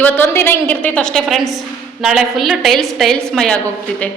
ಇವತ್ತೊಂದಿನ ಹಿಂಗಿರ್ತೈತೆ ಅಷ್ಟೇ ಫ್ರೆಂಡ್ಸ್ ನಾಳೆ ಫುಲ್ ಟೈಲ್ಸ್ ಟೈಲ್ಸ್ ಮೈ ಆಗೋಗ್ತೈತೆ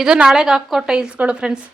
ಇದು ನಾಳೆಗೆ ಹಾಕೋ ಟೈಲ್ಸ್ಗಳು ಫ್ರೆಂಡ್ಸ್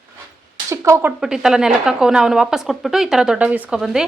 ಚಿಕ್ಕವು ಕೊಟ್ಬಿಟ್ಟಿತ್ತಲ್ಲ ನೆಲಕ್ಕೆ ಹಾಕೋನ ಅವನು ವಾಪಸ್ ಕೊಟ್ಬಿಟ್ಟು ಈ ಥರ ದೊಡ್ಡ ಇಸ್ಕೊಬಂದು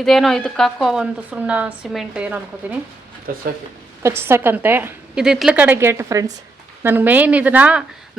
ಇದೇನೋ ಇದಕ್ಕೆ ಹಾಕೋ ಒಂದು ಸುಣ್ಣ ಸಿಮೆಂಟ್ ಏನೋ ಅನ್ಕೋತೀನಿ. ಕಚ್ಸಕ್ಕಂತೆ ಇದು ಇತ್ಲ ಕಡೆ ಗೇಟ್ ಫ್ರೆಂಡ್ಸ್ ನನಗೆ ಮೇಯ್ನ್ ಇದನ್ನ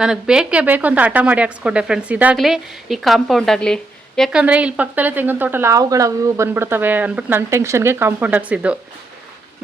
ನನಗೆ ಬೇಕೇ ಬೇಕು ಅಂತ ಹಠ ಮಾಡಿ ಹಾಕ್ಸ್ಕೊಂಡೆ ಫ್ರೆಂಡ್ಸ್ ಇದಾಗಲಿ ಈ ಕಾಂಪೌಂಡ್ ಆಗಲಿ. ಯಾಕಂದರೆ ಇಲ್ಲಿ ಪಕ್ಕದಲ್ಲೇ ತೆಂಗಿನ ತೋಟಲ್ಲಿ ಹಾವುಗಳು ಅವು ಬಂದ್ಬಿಡ್ತವೆ ಅಂದ್ಬಿಟ್ಟು ನನ್ನ ಟೆನ್ಷನ್ಗೆ ಕಾಂಪೌಂಡ್ ಹಾಕ್ಸಿದ್ದು.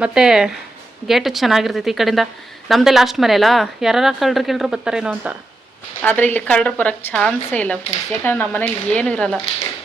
ಮತ್ತು ಗೇಟ್ ಚೆನ್ನಾಗಿರ್ತೈತಿ ಈ ಕಡೆಯಿಂದ. ನಮ್ಮದೇ ಲಾಸ್ಟ್ ಮನೆಯಲ್ಲ? ಯಾರ ಕಳ್ಳರು ಕೇಳರು ಬರ್ತಾರೇನೋ ಅಂತ. ಆದರೆ ಇಲ್ಲಿ ಕಳ್ಳರು ಬರೋಕ್ಕೆ ಚಾನ್ಸೇ ಇಲ್ಲ ಫ್ರೆಂಡ್ಸ್ ಯಾಕಂದ್ರೆ ನಮ್ಮ ಮನೇಲಿ ಏನೂ ಇರಲ್ಲ.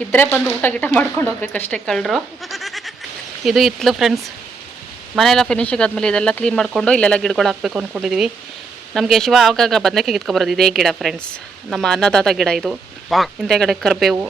ಇದ್ದರೆ ಬಂದು ಊಟ ಗೀಟ ಮಾಡ್ಕೊಂಡು ಹೋಗ್ಬೇಕಷ್ಟೇ ಕಳ್ಳರು. ಇದು ಇತ್ಲು ಫ್ರೆಂಡ್ಸ್ ಮನೆಯೆಲ್ಲ ಫಿನಿಶಿಂಗ್ ಆದಮೇಲೆ ಇದೆಲ್ಲ ಕ್ಲೀನ್ ಮಾಡಿಕೊಂಡು ಇಲ್ಲೆಲ್ಲ ಗಿಡಗಳು ಹಾಕಬೇಕು ಅಂದ್ಕೊಂಡಿದ್ವಿ ನಮಗೆ ಶಿವ ಆಗಾಗ ಬದನೇಕಾಯಿ ಕಿತ್ಕೊಬರೋದು ಇದೇ ಗಿಡ ಫ್ರೆಂಡ್ಸ್ ನಮ್ಮ ಅನ್ನದಾತ ಗಿಡ ಇದು. ಹಿಂದೆಗಡೆ ಕರ್ಬೇವು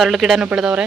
ಅರಳು ಗಿಡನೂ ಬೆಳೆದವ್ರೆ.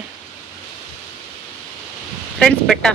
ಫ್ರೆಂಡ್ಸ್ ಬೆಟ್ಟ.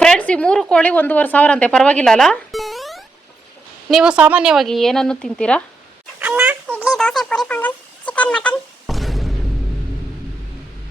ಫ್ರೆಂಡ್ಸ್ ಈ ಮೂರು ಕೋಳಿ ಒಂದೂವರೆ ಸಾವಿರ ಅಂತೆ. ಪರವಾಗಿಲ್ಲ ಅಲ್ಲ? ನೀವು ಸಾಮಾನ್ಯವಾಗಿ ಏನನ್ನು ತಿಂತೀರಾ? ಅನ್ನ ಇಡ್ಲಿ ದೋಸೆ ಪೂರಿ ಪೊಂಗಲ್ ಚಿಕನ್ ಮಟನ್.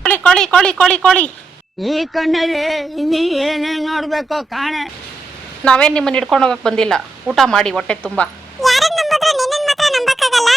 ಕೋಳಿ ಕೋಳಿ ಕೋಳಿ ಕೋಳಿ ಕೋಳಿ. ಈ ಕಣ್ಣಲ್ಲಿ ಇನ್ನೀ ಏನೇನು ನೋಡಬೇಕು ಕಾಣೆ. ನಾವೇನು ನಿಮ್ಮನ್ನು ಹಿಡ್ಕೊಂಡು ಹೋಗಕ್ಕೆ ಬಂದಿಲ್ಲ. ಊಟ ಮಾಡಿ ಹೊಟ್ಟೆ ತುಂಬ. ಯಾರನ್ನ ನಂಬಿದ್ರೆ ನಿನ್ನನ್ ಮಾತ್ರ ನಂಬಕ್ಕಾಗಲ್ಲ.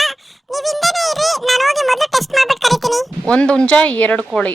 ನೀವ್ ಹಿಂದೆನೇ ಇರಿ ನಾನು ಹೋಗಿ ಮೊದಲು ಟೆಸ್ಟ್ ಮಾಡ್ಬಿಟ್ಟು ಕರಿತೀನಿ. ಒಂದು ಹುಂಜ ಎರಡು ಕೋಳಿ.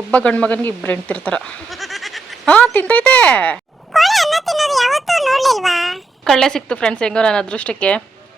ಒಬ್ಬ ಗಂಡು ಮಗನಿಗೆ ಇಬ್ರು ಹೆಣ್ತಿರ್ತಾರ ಹಾ ತಿಂತೈತೆ. ಕಳ್ಳೆ ಸಿಕ್ತು ಫ್ರೆಂಡ್ಸ್ ಹೆಂಗೋ ನನ್ನ ಅದೃಷ್ಟಕ್ಕೆ.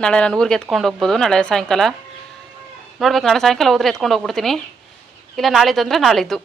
ನಾಳೆ ನಾನು ಊರಿಗೆ ಎತ್ಕೊಂಡು ಹೋಗ್ಬೋದು, ನಾಳೆ ಸಾಯಂಕಾಲ. ನೋಡ್ಬೇಕು, ನಾಳೆ ಸಾಯಂಕಾಲ ಹೋದ್ರೆ ಎತ್ಕೊಂಡು ಹೋಗ್ಬಿಡ್ತೀನಿ. ಇಲ್ಲ ನಾಳಿದ್ದಂದರೆ ನಾಳಿದ್ದು.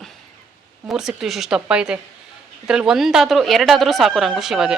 ಮೂರು ಸಿಕ್ತು, ಇಷ್ಟು ದಪ್ಪ ಐತೆ ಇದರಲ್ಲಿ ಒಂದಾದರೂ, ಎರಡಾದರೂ ಸಾಕು ನಂಗೂ ಶಿವಗೆ.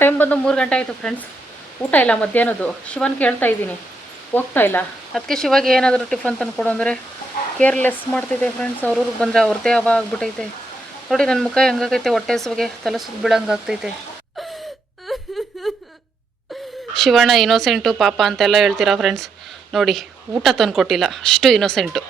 ಟೈಮ್ ಬಂದು ಮೂರು ಗಂಟೆ ಆಯಿತು ಫ್ರೆಂಡ್ಸ್ ಊಟ ಇಲ್ಲ ಮಧ್ಯಾಹ್ನದ್ದು. ಶಿವನ್ ಕೇಳ್ತಾ ಇದ್ದೀನಿ. ಹೋಗ್ತಾ ಇಲ್ಲ. ಅದಕ್ಕೆ ಶಿವಾಗ ಏನಾದರೂ ಟಿಫನ್ ತಂದುಕೊಡು ಅಂದರೆ ಕೇರ್ಲೆಸ್ ಮಾಡ್ತಿದ್ದೆ ಫ್ರೆಂಡ್ಸ್ ಅವ್ರವ್ರಿಗೆ ಬಂದರೆ ಅವ್ರದ್ದೇ ಅವ ಆಗ್ಬಿಟ್ಟೈತೆ ನೋಡಿ ನನ್ನ ಮುಖ ಹೆಂಗಾಗೈತೆ, ಹೊಟ್ಟೆ ಹಸುವಿಗೆ, ತಲೆ ಆಗ್ತೈತೆ ಶಿವಣ್ಣ ಇನೋಸೆಂಟು ಪಾಪ ಅಂತೆಲ್ಲ ಹೇಳ್ತೀರಾ ಫ್ರೆಂಡ್ಸ್ ನೋಡಿ, ಊಟ ತಂದು ಕೊಟ್ಟಿಲ್ಲ, ಅಷ್ಟು ಇನೋಸೆಂಟು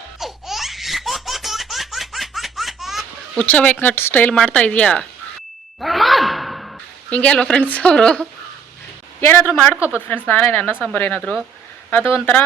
ಹುಚ್ಚ ವೆಂಕಟ್ ಸ್ಟೈಲ್ ಮಾಡ್ತಾ ಇದೆಯಾ? ಹಿಂಗೆ ಅಲ್ವಾ ಫ್ರೆಂಡ್ಸ್ ಅವರು? ಏನಾದರೂ ಮಾಡ್ಕೋಬೋದು ಫ್ರೆಂಡ್ಸ್ ನಾನೇನು ಅನ್ನ ಸಾಂಬಾರು ಏನಾದರೂ. ಅದು ಒಂಥರ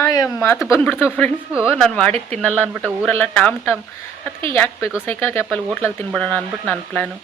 ಮಾತು ಬಂದ್ಬಿಡ್ತು ಫ್ರೆಂಡ್ಸು ನಾನು ಮಾಡಿದ್ದು ತಿನ್ನಲ್ಲ ಅಂದ್ಬಿಟ್ಟು ಊರೆಲ್ಲ ಟಾಮ್ ಟಾಮ್. ಅದಕ್ಕೆ ಯಾಕೆ ಬೇಕು? ಸೈಕಲ್ ಗ್ಯಾಪಲ್ಲಿ ಹೋಟ್ಲಲ್ಲಿ ತಿನ್ಬಿಡೋಣ ಅಂದ್ಬಿಟ್ಟು ನಾನು ಪ್ಲ್ಯಾನು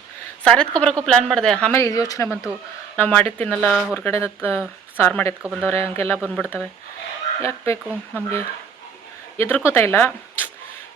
ಸಾರಿ ಎತ್ಕೊಬರೋಕ್ಕೂ ಪ್ಲ್ಯಾನ್ ಮಾಡಿದೆ. ಆಮೇಲೆ ಇದು ಯೋಚನೆ ಬಂತು. ನಾವು ಮಾಡಿದ್ದು ತಿನ್ನಲ್ಲ ಹೊರಗಡೆ ಸಾರು ಮಾಡಿ ಎತ್ಕೊಬಂದವ್ರೆ ಹಂಗೆಲ್ಲ ಬಂದ್ಬಿಡ್ತವೆ. ಯಾಕೆ ಬೇಕು ನಮಗೆ? ಎದ್ರಕೋತಾ ಇಲ್ಲ.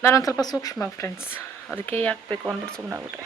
ನಾನೊಂದು ಸ್ವಲ್ಪ ಸೂಕ್ಷ್ಮ ಫ್ರೆಂಡ್ಸ್ ಅದಕ್ಕೆ ಯಾಕೆ ಬೇಕು ಅಂದ್ಬಿಟ್ಟು ಸುಮ್ಮನೆ ಆಗ್ಬಿಟ್ಟೆ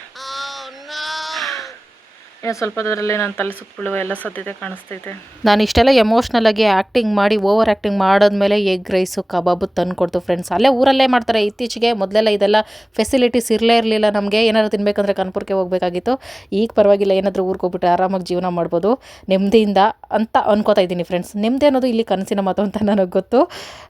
ಇನ್ನು ಸ್ವಲ್ಪದರಲ್ಲೇ ನಾನು ತಲೆ ಸುತ್ತಬೀಳುವ ಎಲ್ಲ ಸಾಧ್ಯತೆ ಕಾಣಿಸ್ತೈತೆ. ನಾನು ಇಷ್ಟೆಲ್ಲ ಎಮೋಷ್ನಲ್ ಆಗಿ ಆ್ಯಕ್ಟಿಂಗ್ ಮಾಡಿ ಓವರ್ ಆ್ಯಕ್ಟಿಂಗ್ ಮಾಡಿದ್ಮೇಲೆ ಎಗ್ ರೈಸು ಕಬಾಬು ತಂದು ಕೊಡ್ತು ಫ್ರೆಂಡ್ಸ್ ಅಲ್ಲೇ ಊರಲ್ಲೇ ಮಾಡ್ತಾರೆ. ಇತ್ತೀಚೆಗೆ ಮೊದಲೆಲ್ಲ ಇದೆಲ್ಲ ಫೆಸಿಲಿಟೀಸ್ ಇರಲೇ ಇರಲಿಲ್ಲ ನಮಗೆ. ಏನಾದ್ರು ತಿನ್ಬೇಕಂದ್ರೆ ಕನ್ಪುರ್ಗೆ ಹೋಗಬೇಕಾಗಿತ್ತು. ಈಗ ಪರವಾಗಿಲ್ಲ, ಏನಾದರೂ ಊರಿಗೆ ಹೋಗ್ಬಿಟ್ಟು ಆರಾಮಾಗಿ ಜೀವನ ಮಾಡ್ಬೋದು. ನೆಮ್ಮದಿಯಿಂದ ಅಂತ ಅನ್ಕೋತಾ ಇದ್ದೀನಿ ಫ್ರೆಂಡ್ಸ್ ನೆಮ್ಮದಿ ಅನ್ನೋದು ಇಲ್ಲಿ ಕನಸಿನ ಮಾತು ಅಂತ ನನಗೆ ಗೊತ್ತು.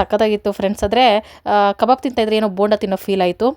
ಸಖತ್ತಾಗಿತ್ತು ಫ್ರೆಂಡ್ಸ್ ಆದರೆ ಕಬಾಬ್ ತಿಂತಾಯಿದ್ರೆ ಏನೋ ಬೋಂಡ ತಿನ್ನೋ ಫೀಲ್ ಆಯಿತು.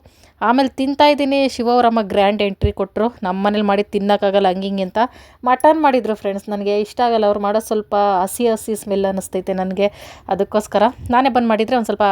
ಆಮೇಲೆ ತಿಂತಾ ಇದ್ದೀನಿ. ಶಿವವರಮ್ಮ ಗ್ರ್ಯಾಂಡ್ ಎಂಟ್ರಿ ಕೊಟ್ಟರು ನಮ್ಮ ಮನೇಲಿ ಮಾಡಿ ತಿನ್ನೋಕ್ಕಾಗಲ್ಲ ಹಂಗಿಂಗೆ ಹಿಂಗೆ ಅಂತ. ಮಟನ್ ಮಾಡಿದರು ಫ್ರೆಂಡ್ಸ್ ನನಗೆ. ಇಷ್ಟ ಆಗಲ್ಲ, ಅವ್ರು ಮಾಡೋ ಸ್ವಲ್ಪ ಹಸಿ ಹಸಿ ಸ್ಮೆಲ್ ಅನ್ನಿಸ್ತೈತೆ ನನಗೆ. ಅದಕ್ಕೋಸ್ಕರ ನಾನೇ ಬಂದು ಮಾಡಿದರೆ ಒಂದು ಸ್ವಲ್ಪ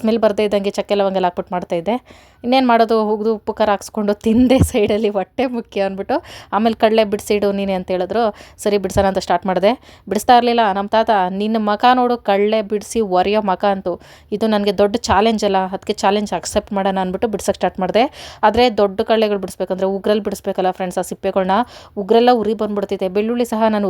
ಸ್ಮೆಲ್ ಬರದೇ ಇದ್ದಂಗೆ ಚಕ್ಕೆ ಲವಂಗೆಲ್ಲ ಹಾಕ್ಬಿಟ್ಟು ಮಾಡ್ತಾಯಿದ್ದೆ ಇನ್ನೇನು ಮಾಡೋದು? ಹುಗ್ದು ಉಪ್ಪು ಖಾರ ಹಾಕ್ಸ್ಕೊಂಡು ತಿಂದೆ ಸೈಡಲ್ಲಿ ಹೊಟ್ಟೆ ಮುಖ್ಯ ಅಂದ್ಬಿಟ್ಟು ಆಮೇಲೆ ಕಡಲೆ ಬಿಡಿಸಿಡು ನೀನೆ ಅಂತ ಹೇಳಿದ್ರು. ಸರಿ ಬಿಡಿಸೋಣ ಅಂತ ಸ್ಟಾರ್ಟ್ ಮಾಡಿದೆ. ಬಿಡಿಸ್ತಾ ಇರಲಿಲ್ಲ. ನಮ್ಮ ತಾತ, ನಿನ್ನ ಮಖ ನೋಡು, ಕಡಲೆ ಬಿಡಿಸಿ ಒರೆಯೋ ಮಕ ಅಂತು. ಇದು ನನಗೆ ದೊಡ್ಡ ಚಾಲೆಂಜ್ ಅಲ್ಲ. ಅದಕ್ಕೆ ಚಾಲೆಂಜ್ ಅಕ್ಸೆಪ್ಟ್ ಮಾಡೋಣ ಅಂದ್ಬಿಟ್ಟು ಬಿಡ್ಸಕ್ಕೆ ಸ್ಟಾರ್ಟ್ ಮಾಡಿದೆ. ಆದರೆ ದೊಡ್ಡ ಕಳ್ಳೆಗಳು ಬಿಡಿಸ್ಬೇಕಂದ್ರೆ ಉಗ್ರಲ್ಲಿ ಬಿಡಿಸ್ಬೇಕಲ್ಲ ಫ್ರೆಂಡ್ಸ್ ಆ ಸಿಪ್ಪೆಗಳನ್ನ ಉಗ್ರೆಲ್ಲ ಉರಿ ಬಂದ್ಬಿಡ್ತೈತೆ. ಬೆಳ್ಳುಳ್ಳಿ ಸಹ ನಾನು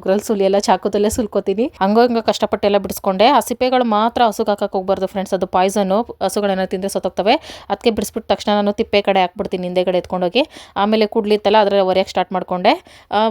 ಉಗ್ರಲ್ಲಿ ಸುಲಿಯಲ್ಲ, ಚಾಕುದಲ್ಲೇ ಸುಲ್ಕೋತೀನಿ. ಹಂಗೋ ಹಿಂಗೋ ಕಷ್ಟಪಟ್ಟೆಲ್ಲ ಬಿಡಿಸ್ಕೊಂಡೆ. ಆ ಸಿಪ್ಪೆಗಳು ಮಾತ್ರ ಹಸುಗೆ ಹಾಕಕ್ಕೆ ಹೋಗ್ಬಾರ್ದು ಫ್ರೆಂಡ್ಸ್ ಅದು ಪಾಯ್ಸನ್ನು ಹಸುಗಳನ್ನು ತಿಂದರೆ ಸತ್ತೋಗ್ತವೆ. ಅದಕ್ಕೆ ಬಿಡಿಸ್ಬಿಟ್ಟು ತಕ್ಷಣ ನಾನು ತಿಪ್ಪೆ ಕಡೆ ಹಾಕ್ಬಿಡ್ತೀನಿ ಹಿಂದೆಗಡೆ ಎತ್ಕೊಂಡೋಗಿ. ಆಮೇಲೆ ಕುಡ್ಲಿತ್ತಲ್ಲ ಅದರ ಒರೆಯೋಕ್ಕೆ ಸ್ಟಾರ್ಟ್ ಮಾಡಿಕೊಂಡೆ.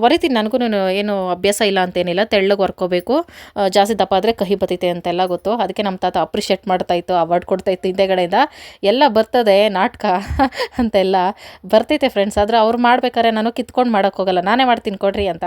ಒರಿತೀನಿ, ನನಗೂ ಏನು ಅಭ್ಯಾಸ ಇಲ್ಲ ಅಂತೇನಿಲ್ಲ. ತೆಳ್ಳಗೆ ಹೊರ್ಕೋಬೇಕು ಜಾಸ್ತಿ ದಪ್ಪ ಆದರೆ ಕಹಿ ಬತ್ತೈತೆ ಅಂತೆಲ್ಲ ಗೊತ್ತು. ಅದಕ್ಕೆ ನಮ್ಮ ತಾತ ಅಪ್ರಿಷಿಯೇಟ್ ಮಾಡ್ತಾಯಿತ್ತು ಅವಾರ್ಡ್ ಕೊಡ್ತಾಯಿತ್ತು ಹಿಂದೆಗಡೆಯಿಂದ ಎಲ್ಲ ಬರ್ತದೆ, ನಾಟಕ. ಅಂತೆಲ್ಲ ಬರ್ತೈತೆ ಫ್ರೆಂಡ್ಸ್ ಆದರೆ ಅವ್ರು ಮಾಡ್ಬೇಕಾದ್ರೆ ನಾನು ಕಿತ್ಕೊಂಡು ಮಾಡೋಕ್ಕೋಗಲ್ಲ ನಾನೇ ಮಾಡ್ತೀನಿ ಕೊಡ್ರಿ ಅಂತ.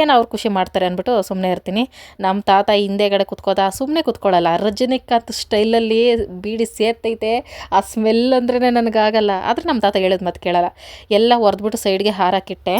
ಏನು ಅವ್ರು ಖುಷಿ ಮಾಡ್ತಾರೆ ಅಂದ್ಬಿಟ್ಟು ಸುಮ್ಮನೆ ಇರ್ತೀನಿ. ನಮ್ಮ ತಾತ ಹಿಂದೆಗಡೆ ಕುತ್ಕೋದ ಸುಮ್ಮನೆ ಕುತ್ಕೊಳ್ಳಲ್ಲ ರಜನಿಕಾಂತ್ ಸ್ಟೈಲಲ್ಲಿ ಬೀಡಿ ಸೇರ್ತೈತೆ ಆ ಸ್ಮೆಲ್ ಅಂದ್ರೇ ನನಗಾಗಲ್ಲ. ಆದರೆ ನಮ್ಮ ತಾತ ಹೇಳೋದು ಮತ್ತೆ ಕೇಳಲ್ಲ. ಎಲ್ಲ ಹೊರದ್ಬಿಟ್ಟು ಸೈಡ್ಗೆ ಹಾರಾಕಿಟ್ಟೆ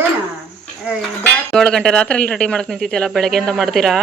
ಏನ? ಏಳು ಗಂಟೆ ರಾತ್ರಿ ರೆಡಿ ಮಾಡಕ್ ನಿಂತಿದ್ಯಲ್ಲ ಬೆಳಗ್ಗೆಯಿಂದ ಮಾಡ್ತೀರಾ?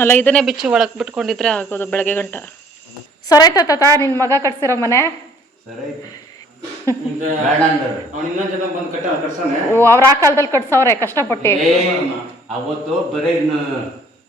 ಅಲ್ಲ ಇದನ್ನೇ ಬಿಚ್ಚಿ ಒಳಕ್ ಬಿಟ್ಕೊಂಡಿದ್ರೆ ಆಗೋದು ಬೆಳಗ್ಗೆ ಗಂಟ. ಸರೈತ ತಾತ ನಿನ್ನ ಮಗ ಕಟ್ಸಿರೋ ಮನೆ. ಅವ್ನು ಇನ್ನೊಂದು ಜನ ಬಂದು ಕಟ್ಟ ಕಟ್ಸಾನೆ? ಓ ಅವ್ರ ಆ ಕಾಲದಲ್ಲಿ ಕಟ್ಸವ್ರೆ ಕಷ್ಟಪಟ್ಟು. ಅವತ್ತು ಬರೀ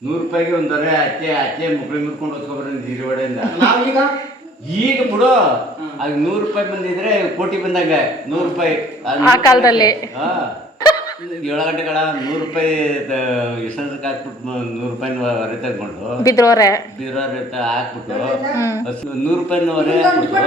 ನೂರು ರೂಪಾಯಿಗೆ ಒಂದರೆ ಅಚ್ಚೆ ಅಚ್ಚೆ ಮುಕ್ಳಿ ಮುರ್ಕೊಂಡು ಹೊತ್ಕೊಬರ ಹಿರಿವಡೆಯಿಂದ ಈಗ ಬಿಡು. ಆಗ ನೂರು ರೂಪಾಯಿ ಬಂದಿದ್ರೆ ಕೋಟಿ ಬಂದಾಗ ನೂರು ರೂಪಾಯಿ. ಆ ಕಾಲದಲ್ಲಿ. ಹಾ. ಏಳು ಗಂಟೆಗಳ ನೂರು ರೂಪಾಯಿ ಇಷ್ಟಕ್ಕೆ ಹಾಕ್ಬಿಟ್ಟು ನೂರು ರೂಪಾಯಿ ಹೊರ ತಗೊಂಡು ಬಿದ್ರೋರೆ. ಬೀರೋರ್ ಹಾಕ್ಬಿಟ್ಟು ಹಸು ನೂರು ರೂಪಾಯಿನ ಹೊರೆ ಹಾಕ್ಬಿಟ್ಟು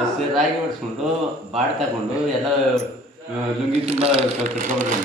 ಹಸಿ ರಾಗಿ ಹೊಡ್ಸ್ಕೊಂಡು ಬಾಡ್ ತಗೊಂಡು ಎಲ್ಲ ಲುಂಗಿ ತುಂಬ ಕಟ್ಕೊಬರೋದು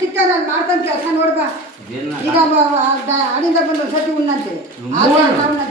ಕಿತ್ತ ನಾನು ಮಾಡ್ತಂತ ಕೆಲಸ ನೋಡ್ಬಾ ಈಗ ಅಡಿಂದ ಬಂದು ಒಂದ್ಸತಿ ಉಣ್ಣಂತೆ.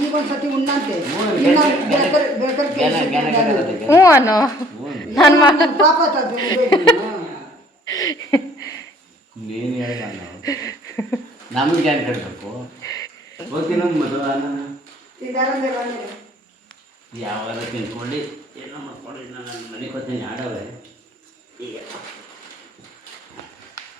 ಈಗ ಒಂದ್ಸತಿ ಉಣ್ಣಂತೆ. ಹ್ಞೂ ಅನ್ನೋ ನಾನು ಮಾ ಪಾಪ ತದ್ದು ನೀನು ಹೇಳ ನಮಗೆ ಜ್ಞಾನ ಕೇಳಬೇಕು ಹೋಗ್ತೀನಿ ಮದುವೆ ಯಾವಾಗ ತಿನ್ಕೊಂಡು ಏನೋ ಮಾಡ್ಕೊಂಡು ನಾನು ಮನೆಗೆ ಹೋಗ್ತೀನಿ ಆಡವೆ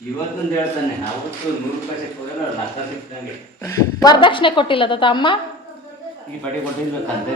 ಇವತ್ತೊಂದು ಹೇಳ್ತಾನೆ ಅವತ್ತು ನೂರು ರೂಪಾಯಿ ಸಿಕ್ಕೋದ್ರೆ ಲಕ್ಷ ಸಿಕ್ತಂಗೆ ವರದಕ್ಷಿಣೆ ಕೊಟ್ಟಿಲ್ಲ ತಾತ ಅಮ್ಮ? ಈ ಪಡಿ ಕೊಟ್ಟಿರ್ಬೇಕಂತೆ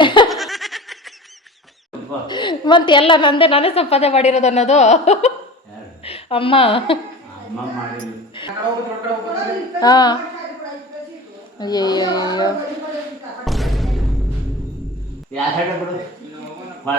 ಮತ್ತೆ ಎಲ್ಲ ನಂದೆ ನಾನೇ ಸಂಪಾದನೆ ಮಾಡಿರೋದು ಅನ್ನೋದು. ಅಮ್ಮ. ಅಮ್ಮ ಮಾಡಿ ಹಾಂ. ಅಯ್ಯಯ್ಯೋ ಯಾವ ಸೈಡ್ ಬಿಡು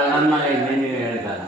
ನನ್ನ ಮಗ ಇನ್ನೇನು ಹೇಳ್ತಾರ